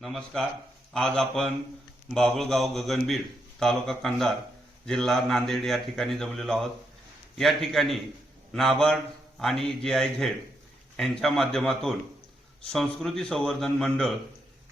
नमस्कार. आज आपण बाबुळगाव गगनबीड तालुका कंधार जिल्हा नांदेड या ठिकाणी जमलेलो आहोत. या ठिकाणी नाबार्ड आणि जे आय झेड यांच्या माध्यमातून संस्कृती संवर्धन मंडळ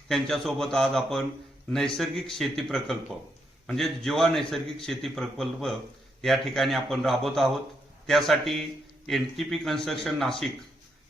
त्यांच्यासोबत आज आपण नैसर्गिक शेती प्रकल्प म्हणजे जीवा नैसर्गिक शेती प्रकल्प या ठिकाणी आपण राबवत आहोत त्यासाठी N T P construction Nashik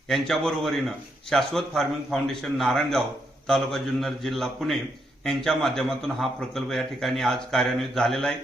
यांच्या बरोबरीनं शाश्वत फार्मिंग फाउंडेशन नारायणगाव तालुका जुन्नर जिल्हा पुणे यांच्या माध्यमातून हा प्रकल्प या ठिकाणी आज कार्यान्वित झालेला आहे.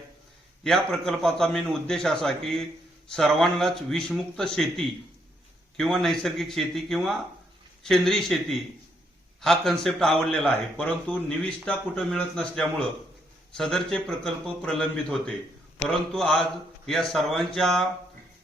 या प्रकल्पाचा मेन उद्देश असा की सर्वांनाच विषमुक्त शेती किंवा नैसर्गिक शेती किंवा सेंद्रिय शेती हा कन्सेप्ट आवडलेला आहे. परंतु निविष्ठा कुठं मिळत नसल्यामुळं सदरचे प्रकल्प प्रलंबित होते. परंतु आज या सर्वांच्या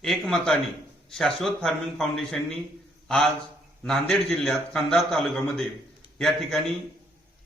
एकमताने शाश्वत फार्मिंग फाउंडेशननी आज नांदेड जिल्ह्यात कंधार तालुक्यामध्ये या ठिकाणी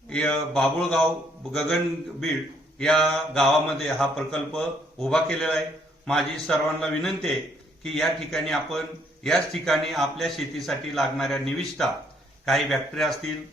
य- बाबुळगाव गगनबीड या गावामध्ये हा प्रकल्प उभा केलेला आहे. माझी सर्वांना विनंती आहे की या ठिकाणी आपण याच ठिकाणी आपल्या शेतीसाठी लागणाऱ्या निविष्ठा काही बॅक्टेरिया असतील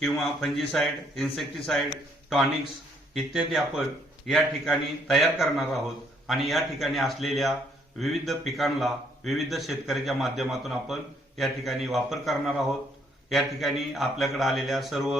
किंवा फंजीसाईड इन्सेक्टिसाइड टॉनिक्स इत्यादी आपण या ठिकाणी तयार करणार आहोत आणि या ठिकाणी असलेल्या विविध पिकांना विविध शेतकऱ्याच्या माध्यमातून आपण या ठिकाणी वापर करणार आहोत. या ठिकाणी आपल्याकडे आलेल्या सर्व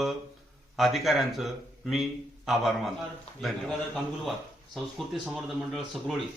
अधिकाऱ्यांचं मी आभार मानतो. धन्यवाद. कानगुलवार संस्कृती संवर्धन मंडळ सगरोळी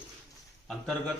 अंतर्गत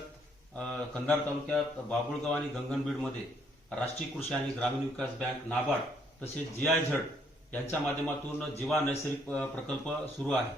कंधार तालुक्यात बाबुळगाव आणि गंगनबीडमध्ये राष्ट्रीय कृषी आणि ग्रामीण विकास बँक नाबार्ड तसेच जी आय झड यांच्या माध्यमातून जीवा नैसर्गिक प्रकल्प सुरू आहे.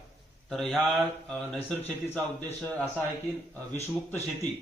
तर ह्या नैसर्गिक शेतीचा उद्देश असा आहे की विषमुक्त शेती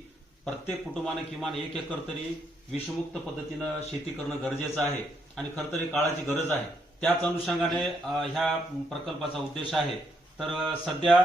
प्रत्येक कुटुंबाने किमान एक एकर तरी विषमुक्त पद्धतीनं शेती करणं गरजेचं आहे. आणि खरं तर ही काळाची गरज आहे. त्याच अनुषंगाने ह्या प्रकल्पाचा उद्देश आहे. तर सध्या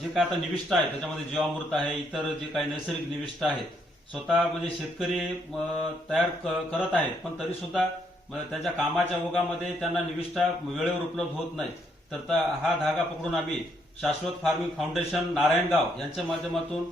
जे काय आता निविष्ठ आहे त्याच्यामध्ये जीवामृत आहे इतर जे काही नैसर्गिक निविष्ठ आहेत स्वतः म्हणजे शेतकरी तयार क- करत आहेत पण तरी सुद्धा म, त्यांच्या कामाच्या ओघामध्ये त्यांना निविष्ठा वेळेवर उपलब्ध होत नाही. तर त- हा धागा पकडून आम्ही शाश्वत फार्मिंग फाउंडेशन नारायणगाव यांच्या माध्यमातून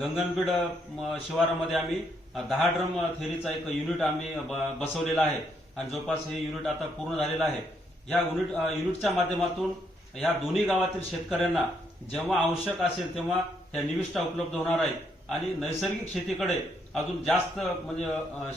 गंगनबीड म, शिवारामध्ये आम्ही दहा ड्रम थेरीचा एक युनिट आम्ही ब- बसवलेला आहे. आणि जवळपास हे युनिट आता पूर्ण झालेलं आहे. या युनिट युनिटच्या माध्यमातून या दोन्ही गावातील शेतकऱ्यांना जेव्हा आवश्यक असेल तेव्हा त्या निविष्ठा उपलब्ध होणार आहेत आणि नैसर्गिक शेतीकडे अजून जास्त म्हणजे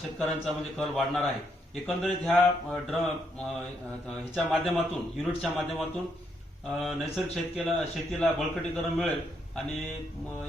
शेतकऱ्यांचा म्हणजे कल वाढणार आहे. एकंदरीत ह्या ड्र ड्रम ह्याच्या माध्यमातून युनिटच्या माध्यमातून नैसर्गिक शेतकीला शेतीला बळकटीकरण मिळेल आणि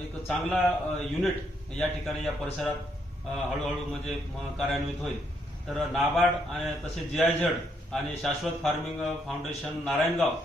एक चांगला युनिट या ठिकाणी या परिसरात हळूहळू म्हणजे म, कार्यान्वित होईल. तर नाबार्ड आणि तसेच झेड आणि शाश्वत फार्मिंग फाउंडेशन नारायणगाव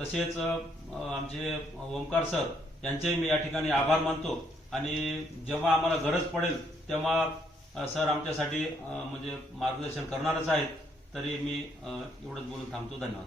तसेच आमचे ओमकार सर यांचेही मी या ठिकाणी आभार मानतो. आणि जेव्हा आम्हाला गरज पडेल तेव्हा सर आमच्यासाठी म्हणजे मार्गदर्शन करणारच आहेत. तरी मी एवढंच बोलून थांबतो. धन्यवाद.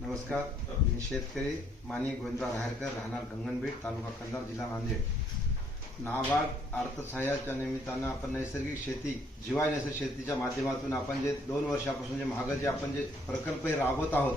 नमस्कार. मी शेतकरी मानी गोविंदराव राहेरकर राहणार गंगनबीड तालुका कंधार जिल्हा नांदेड. नाबार्ड अर्थसहाय्याच्या निमित्तानं आपण नैसर्गिक शेती जीवाय नैसर्गिक शेतीच्या माध्यमातून आपण जे दोन वर्षापासून जे मागं जे आपण जे प्रकल्प हे राबवत आहोत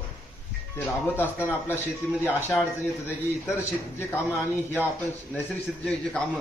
ते राबवत असताना आपल्या शेतीमध्ये अशा अडचणी येत होत्या की इतर शेतीचे कामं आणि ह्या आपण नैसर्गिक शेतीचे जे कामं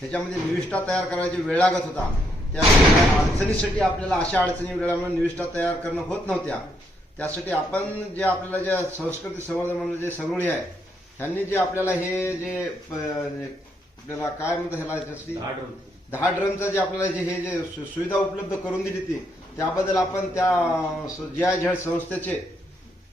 ह्याच्यामध्ये निविष्ठा तयार करायची वेळ लागत होता. त्या अडचणीसाठी आपल्याला अशा अडचणी वेळामुळे निविष्ठा तयार करणं होत नव्हत्या. त्यासाठी आपण जे आपल्याला ज्या संस्कृती संवर्धन मंडळ जे सगळी आहे ह्यांनी जे आपल्याला हे जे प- आपल्याला काय म्हणतात ह्याला त्यासाठी दहा ड्रम. दहा ड्रमचं जे आपल्याला जे हे जे सुविधा उपलब्ध करून दिली ती त्याबद्दल आपण त्या जी आय झेड संस्थेचे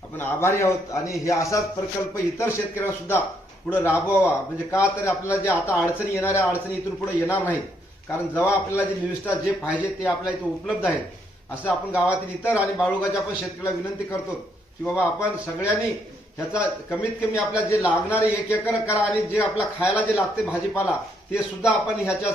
आपण आभारी आहोत. आणि हे असाच प्रकल्प इतर शेतकऱ्यांना सुद्धा पुढे राबवावा. म्हणजे का तर आपल्याला जे आता अडचणी येणाऱ्या अडचणी इथून पुढे येणार नाहीत. कारण जेव्हा आपल्याला जे निविष्ठा जे पाहिजे ते आपल्या इथे उपलब्ध आहेत. असं आपण गावातील इतर आणि बाळुगाच्या आपण शेतकऱ्याला विनंती करतो की बाबा आपण सगळ्यांनी ह्याचा कमीत कमी आपल्या जे लागणारे एक एकर करा आणि जे आपला खायला जे लागते भाजीपाला ते सुद्धा आपण ह्याच्या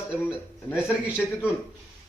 नैसर्गिक शेतीतून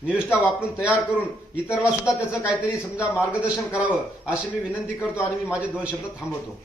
निविष्ठा वापरून तयार करून इतरला सुद्धा त्याचं काहीतरी समजा मार्गदर्शन करावं अशी मी विनंती करतो आणि मी माझे दोन शब्द थांबवतो.